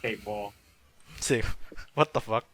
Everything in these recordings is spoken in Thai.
เตะบอลเสียง what the fuck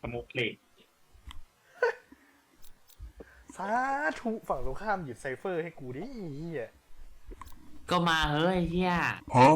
สมุกเหล็กสาธุฝั่งตรงข้ามหยิบไซเฟอร์ให้กูดิไอ้เหี้ยก็มาเฮ้ยเฮีย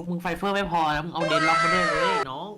มึงไฟเฟอร์ไม่พอแล้วมึงเอาเดนล็อกมาด้วยเลยน้อง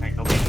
ให้เขาเป็น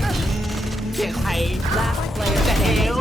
เสียงใคร Last player จะเอ standing. ว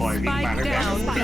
ปล่อยวิ่งมา Spike แล้วกัน down B.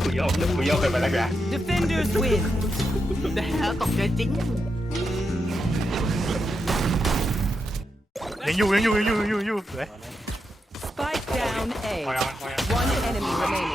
คุยเอาคุยเอาไปไปแล้วกัน Defenders win. แล้วตกใจจริงยังอยู่ยังอยู่ยังอยู่ยังอยู่ยังอยู่เฮ้ย Spike down ปล่อย A. เอามันปล่อยเอา One enemy remaining.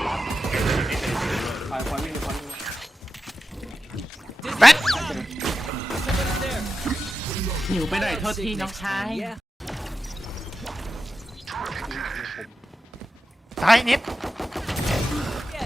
ปล่อยปล่อยวิ่งเลยปล่อยวิ่งแบทหิวไปหน่อยโทษทีน้องชาย Yeah. ตายนิด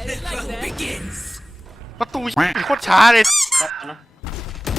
Yeah, it's like that. ประตูโคตรช้าเลยปั๊บนะ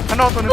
ข้างนอกตัวนึง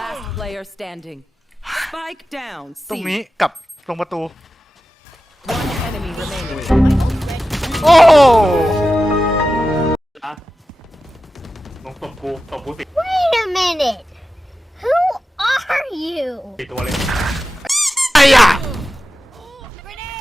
Last player standing. Spike down ตรง C. นี้กับตรงประตู One enemy remaining. โอ้โหอะลงตบกูตบกูติด Wait a minute. Who are you? ติดตัวเลยไอ้อะ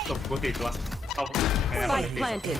ตบกูติดตัวเอาให้มัน Spike เล่นดิ planted.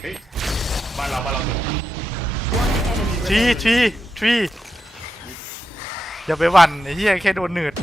เฮ้ยบ้านเราบ้านเราหนึ่ง One enemy ที remaining. ทีทีอย่าไปหวั่นไอ้เหี้ยแค่โดนหนืด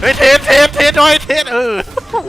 เฮ้ยเทสเทสเทสหน่อยเทสเออโอ้โห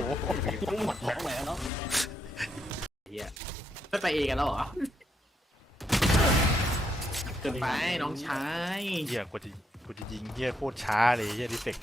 ไม่ไปเอกันแล้วเหรอเกินไปน้องชาย เหี้ยกูจะกูจะยิงเหี้ยโคตรช้าเลยเหี้ยดิเฟก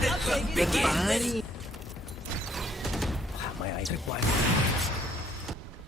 เกินไป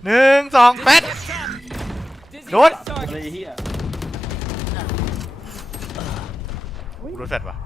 หนึ่งสองแปดโดนกูโดนแฟดวะ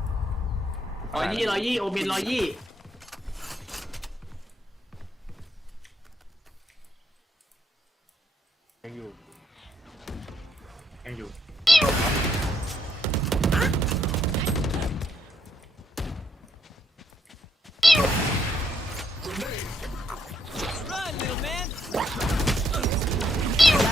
ร้อยยี่ร้อยยี่โอเมนร้อยยี่ยังอยู่ยังอยู่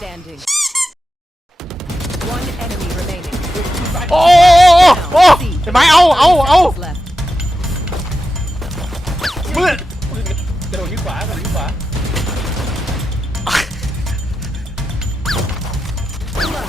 standing. One enemy remaining. โอ้โอ้โอ้โอ้เห็นไหมเอาเอาเอา Seconds left. มืดกระโดดที่ขวากระโดดที่ขวา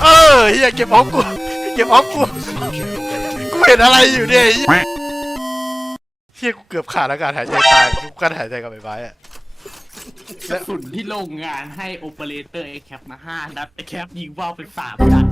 เออเฮียเก็บออฟกูเก็บออฟกูกูเห็นอะไรอยู่เนี่ยไอ้เหี้ยเฮียกูเกือบขาดอากาศหายใจตายกูกั้นหายใจกับไอ้ไม้อะ กระสุนที่โรงงานให้โอเปอเรเตอร์ไอแคปมาห้านัดไอแคปยิงว่าวเป็นสามนัด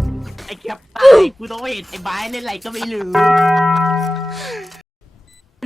ไอแคปตายกูต้องเห็นไอ้บายเล่นอะไรก็ไม่รู้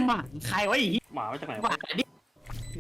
หมาใครวะไอีหมามาจากไหนหมาวะดิ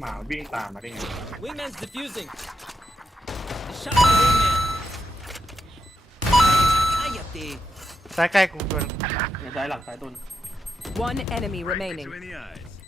หมาวิ่งตามมาได้ไง Wingman's defusing. Shot the wingman. Cállate. ซ้ายใกล้กูตัวในซ้ายหลังซ้ายต้น One enemy remaining.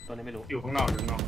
ตัวนี้ไม่รู้ อยู่ข้างนอกอยู่ข้างนอก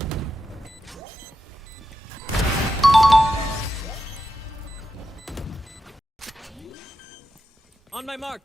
On my mark.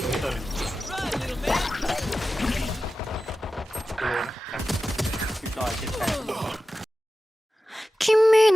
ตัวนี้ตัวหนึง Run, little man. กูรู้นะพี่จอยเจ็ดแปด 君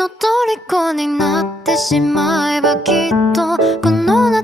の虜になってしまえばきっとこの夏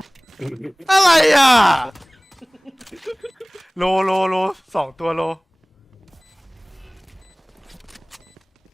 อะไรอ่ะโลโลโลสองตัวโล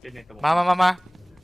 เล่นในสมอง มามามามา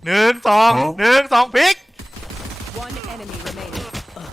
หนึ่งสองหนึ่งสองพลิก One enemy remaining.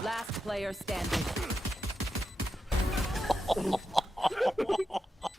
Last player standing.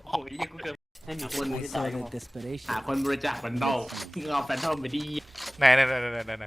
โอ้ยยังกูเกินให้มีคนที่ตายกัน desperation. หาคนบริจาคแฟนดอลมึงเอาแฟนดอลไปดีไหนไหนไหนไหนไหนไหน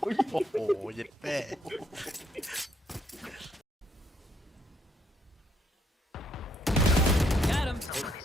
โอ้โหเย็ดแม่ Got him.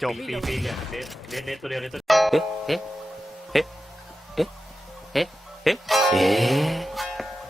จบปีปีเนี่ยเดสเดสเดสตัว เดียวเดสตั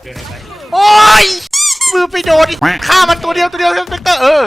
วเดียวในซ้ายโอ้ยมือไปโดนอีกฆ่ามันตัวเดียวตัวเดียวสเปกเตอร์เออ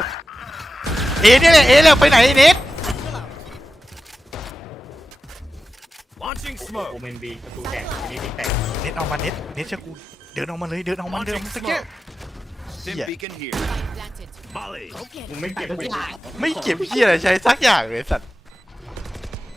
เอเนี่ยแหละเอแล้วไปไหนเน็ต Launching โอเมนบีประตูแตกอันนี้มีแตกเน็ตเอามาเน็ตเน็ตเชื่อกูเดินออกมาเลยเดินออกมาเดินเมื่อกี้ Stim Yeah. beacon here. Molly. มึงไม่เก็บทุกไว้อย่างไม่เก็บเฮียอะไรใช้สักอย่างเลยสัตว์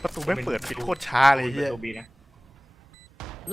ประตูไม่งเปิดปิดโคตรช้าเลยเฮีย ตัวบีนะ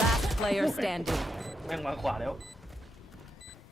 Last player standing. แม่งมาขวาแล้ว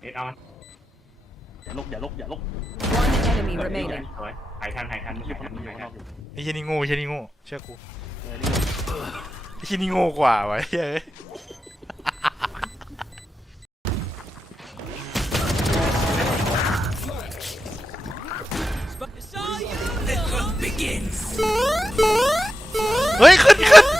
เอ็ดออนอย่าลกอย่าลกอย่าลก One enemy remaining. สวยหายทันหายทันคลิหาปยมันทันอยู่หายข้างนทัอนกอยู่ไอ้เฮียนี่โง่ไอ้เฮียนี่โง่เชื่อกูเออนี่ไอ้เฮียนี่โง่กว่าวะเฮ้ย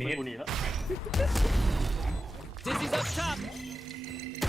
นี่กูหนีแล้ว Dizzy's up top.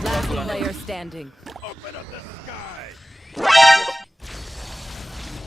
Last player standing.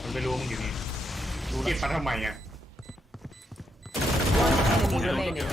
มันไม่รู้มึงอยู่นี่เก็บมาทำไมอะ One enemy remaining.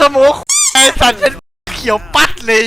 สโมกไอ้สัตว์เป็นเขียวปัดเลย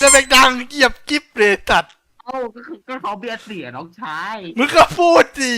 จะเป็นดังเกียบกิ๊บเลยสัตว์ เอ้าก็คือก็เขาเบียร์เสียน้องชายมึงก็พูดสิ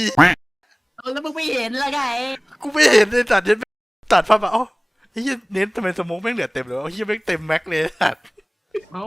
เออแล้วมึงไม่เห็นละไงกูไม่เห็นเลยสัตว์เห็นตัดภาพมาเอ้าไอ้เหี้ยเน้นทำไมสโมกแม่งเหลือเต็มเลยวะไอ้เหี้ยแม่งเต็มแม็กเลยสัตว์เอ้า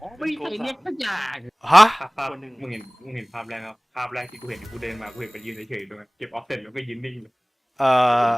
อ๋อไม่ใส่เน็ตสักอย่างฮะภาพภาพมึงเห็นมึงเห็นภาพแรกครับภาพแรกที่กูเห็นกูเดินมากูเห็นมันยืนเฉยๆตรงนั้นเก็บออฟเซ็ตแล้วก็ยืนนิ่งเลยเอ่อ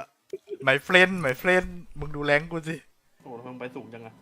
my friend my friend มึงดูแรงกูสิโอ้โหมันไปสูงจังอะ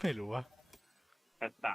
ไม่รู้ว่าแต่ตา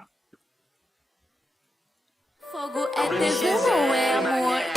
Fogo é tesouro, é amor,